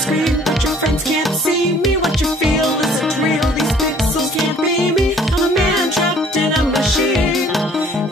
screen, but your friends can't see me. What you feel isn't real. These pixels can't be me. I'm a man trapped in a machine.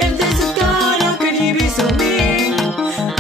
If there's a God, how could he be so mean?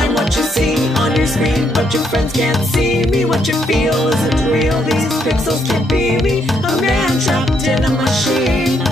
I'm what you see on your screen, but your friends can't see me. What you feel isn't real. These pixels can't be me. A man trapped in a machine.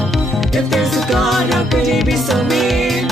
If there's a God, how could he be so mean?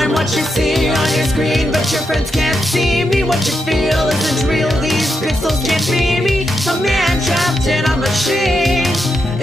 I'm what you see on your screen, but your friends can't see me. What you feel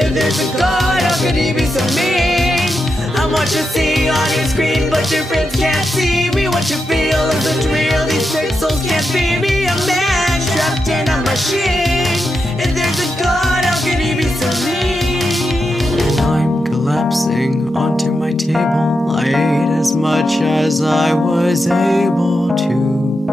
If there's a God, how could he be so mean? I'm what you see on your screen, but your friends can't see me. What you feel isn't real. These pixels can't be me. A man trapped in a machine. If there's a God, how could he be so mean? I'm collapsing onto my table. I ate as much as I was able to.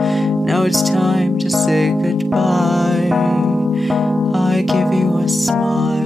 Now it's time to say goodbye. I give you a smile.